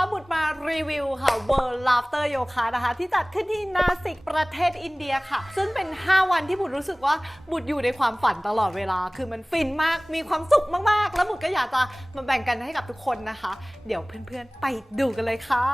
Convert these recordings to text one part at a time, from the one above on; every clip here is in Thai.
คะบุตรมารีวิวค่ะ World Laughter Yoga นะคะ ที่จัดขึ้นที่นาสิกประเทศอินเดียค่ะ ซึ่งเป็น 5 วันที่บุตรรู้สึกว่าบุตรอยู่ในความฝันตลอดเวลา คือมันฟินมากมีความสุขมากๆ แล้วบุตรก็อยากจะมาแบ่งกันให้กับทุกคนนะคะ เดี๋ยวเพื่อนๆ ไปดูกันเลยค่ะ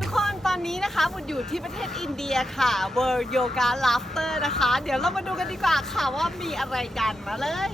ทุกคนตอนนี้นะคะบุตรอยู่ที่ประเทศอินเดียค่ะ World Yoga Laughter นะคะ เดี๋ยวเรามาดูกันดีกว่าค่ะว่ามีอะไรกันมาเลย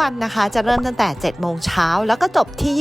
วันนะคะ จะเริ่มตั้งแต่ 7 โมงเช้า แล้วก็จบที่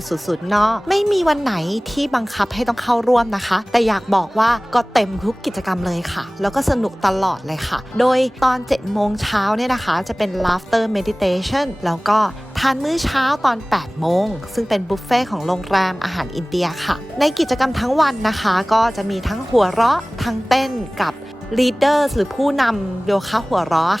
22.00 น ไม่มีวันไหนที่บังคับให้ต้องเข้าร่วมนะคะ แต่อยากบอกว่าก็เต็มทุกกิจกรรมเลยค่ะ แล้วก็สนุกตลอดเลยค่ะ โดยตอน 7 โมงเช้าเนี่ยนะคะ จะเป็น laughter meditation แล้วก็ทานมื้อเช้าตอน 8 โมง ซึ่งเป็นบุฟเฟ่ของโรงแรมอาหารอินเดียค่ะ ในกิจกรรมทั้งวันนะคะ ก็จะมีทั้งหัวเราะ ทั้งเต้นกับ leaders หรือผู้นำโยคะหัวราะ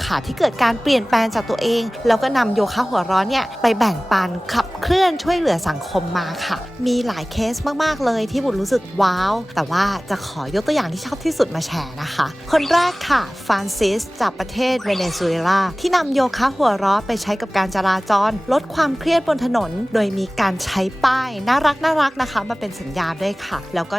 ค่ะ ที่เกิดการเปลี่ยนแปลงจากตัวเอง แล้วก็นำโยคะหัวราะเนี่ยไปแบ่งปันขับเคลื่อนช่วยเหลือสังคมมาค่ะ มีหลายเคสมากๆเลยที่บุญรู้สึกว้าว แต่ว่าจะขอยกตัวอย่างที่ชอบที่สุดมาแชร์นะคะ คนแรกค่ะฟรานซิสจากประเทศเวเนซุเอลาที่นำโยคะหัวราะไปใช้กับการจราจร ลดความเครียดบนถนน โดยมีการใช้ป้ายน่ารักน่ารักนะคะมาเป็นสัญญาณด้วยค่ะ แล้วก็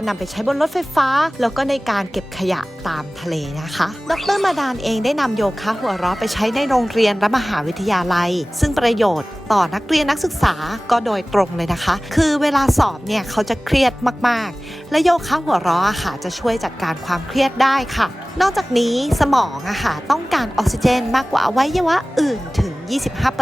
นำไปใช้บนรถไฟฟ้า แล้วก็ในการเก็บขยะตามทะเลนะคะ ดรมาดานเองได้นำโยคะหัวเราะไปใช้ในโรงเรียนและมหาวิทยาลัย ซึ่งประโยชน์ต่อนักเรียนนักศึกษาก็โดยตรงเลยนะคะ คือเวลาสอบเนี่ยเขาจะเครียดมากๆ และโยคะหัวเราะค่ะจะช่วยจัดการความเครียดได้ค่ะ นอกจากนี้สมองอะค่ะต้องการออกซิเจนมากกว่าอวัยวะอื่นถึง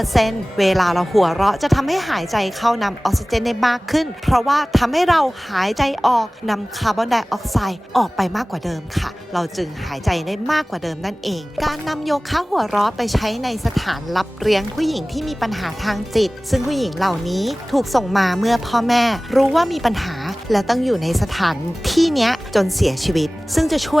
25%เวลาเราหัวเราะจะทำให้หายใจเข้านำออกซิเจนได้มากขึ้น เพราะว่าทำให้เราหายใจออกนำคาร์บอนไดออกไซด์ออกไปมากกว่าเดิมค่ะ เราจึงหายใจได้มากกว่าเดิมนั่นเอง การนำโยคะหัวเราะไปใช้ในสถานรับเลี้ยงผู้หญิงที่มีปัญหาทางจิต ซึ่งผู้หญิงเหล่านี้ถูกส่งมาเมื่อพ่อแม่ รู้ว่ามีปัญหาและต้องอยู่ในสถานที่เนี้ยจนเสียชีวิต ซึ่งจะช่ว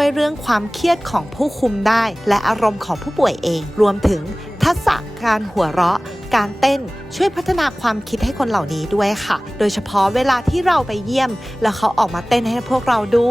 ยเรื่องความเครียดของผู้คุมได้ และอารมณ์ของผู้ป่วยเอง รวมถึง ทักษะการหัวเราะ การเต้นช่วยพัฒนาความคิดให้คนเหล่านี้ด้วยค่ะ โดยเฉพาะเวลาที่เราไปเยี่ยม แล้วเขาออกมาเต้นให้พวกเราดู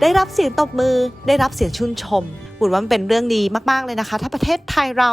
ได้รับเสียงตบมือ ได้รับเสียงชื่นชมบุญว่ามันเป็นเรื่องดีมาก ๆ เลยนะคะ ถ้าประเทศไทยเรา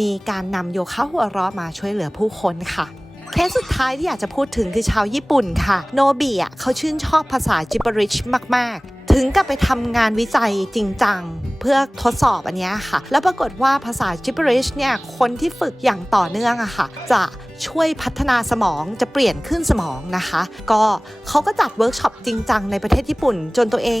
มีการนำโยคะหัวเราะมาช่วยเหลือผู้คนค่ะเคสสุดท้ายที่อยากจะพูดถึงคือชาวญี่ปุ่นค่ะ โนบิอะเขาชื่นชอบภาษาจิบริชมาก ๆ ถึงกับไปทำงานวิจัยจริงจัง เพื่อทดสอบอันนี้ค่ะ แล้วปรากฏว่าภาษาจิบริชเนี่ยคนที่ฝึกอย่างต่อเนื่องอะค่ะ จะช่วยพัฒนาสมองจะเปลี่ยนขึ้นสมองนะคะ ก็เขาก็จัดเวิร์กช็อปจริงจังในประเทศญี่ปุ่น จนตัวเอง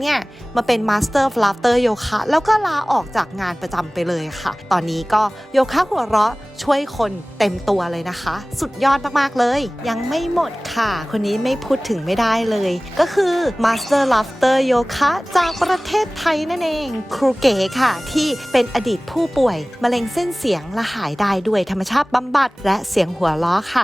เนี่ย มาเป็น Master of Laughter Yoga แล้วก็ลาออกจากงานประจำไปเลยค่ะ ตอนนี้ก็โยคะหัวเราะช่วยคนเต็มตัวเลยนะคะ สุดยอดมาก ๆ เลย ยังไม่หมดค่ะ คนนี้ไม่พูดถึงไม่ได้เลย ก็คือ Master Laughter Yoga จากประเทศไทยนั่นเอง ครูเก๋ค่ะ ที่เป็นอดีตผู้ป่วย มะเร็งเส้นเสียงและหายได้ด้วยธรรมชาติบำบัด และเสียงหัวเราะค่ะ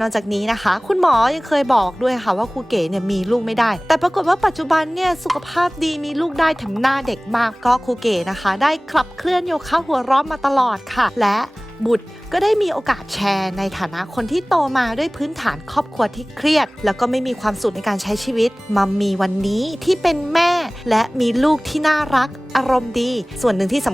นอกจากนี้นะคะ คุณหมอยังเคยบอกด้วยค่ะว่าครูเก๋เนี่ยมีลูกไม่ได้ แต่ปรากฏว่าปัจจุบันเนี่ยสุขภาพดีมีลูกได้แถมหน้าเด็กมากก็ครูเก๋นะคะ ได้ขับเคลื่อนโยคะหัวเราะมาตลอดค่ะ และบุตรก็ได้มีโอกาสแชร์ในฐานะคนที่โตมาด้วยพื้นฐานครอบครัวที่เครียด แล้วก็ไม่มีความสุขในการใช้ชีวิตมามีวันนี้ที่เป็นแม่ และมีลูกที่น่ารักอารมณ์ดี ส่วนหนึ่งที่ส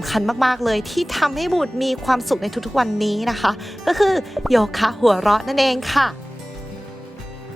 ำคัญมากๆเลย ที่ทำให้บุตรมีความสุขในทุกๆวันนี้นะคะ ก็คือโยคะหัวเราะนั่นเองค่ะ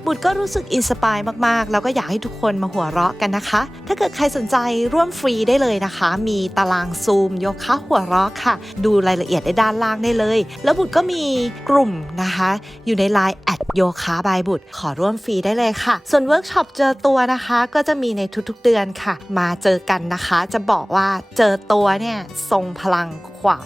บุตรก็รู้สึกอินสปายมากๆ แล้วก็อยากให้ทุกคนมาหัวเราะกันนะคะ ถ้าเกิดใครสนใจร่วมฟรีได้เลยนะคะ มีตารางซูมโยคะหัวเราะค่ะ ดูรายละเอียดได้ด้านล่างได้เลย แล้วบุตรก็มีกลุ่มนะคะ อยู่ในไลน์แอดโยคะบายบุตรขอร่วมฟรีได้เลยค่ะ ส่วนเวิร์กช็อปเจอตัวนะคะ ก็จะมีในทุกๆเดือนค่ะ มาเจอกันนะคะ จะบอกว่าเจอตัวเนี่ยทรงพลังขวา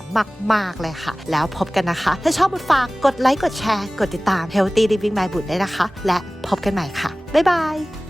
มาก ๆ เลยค่ะ แล้วพบกันนะคะ ถ้าชอบบุตรฝากกดไลค์กดแชร์ กดติดตาม Healthy Living by บุตรได้นะคะ และพบกันใหม่ค่ะ บ๊ายบาย